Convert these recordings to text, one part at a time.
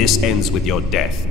this ends with your death.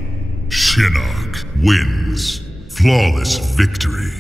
Shinnok wins. Flawless victory.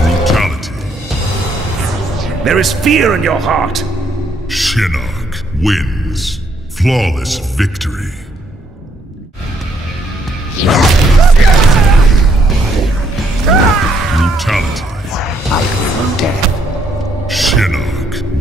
Brutality. There is fear in your heart. Shinnok wins. Flawless victory.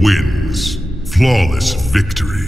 Wins. Flawless victory.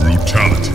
Brutality.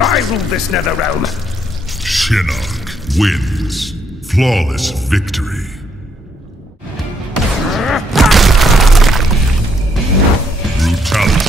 I rule this nether realm. Shinnok wins. Flawless victory. Brutality.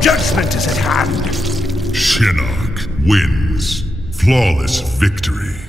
Judgment is at hand. Shinnok wins. Flawless victory.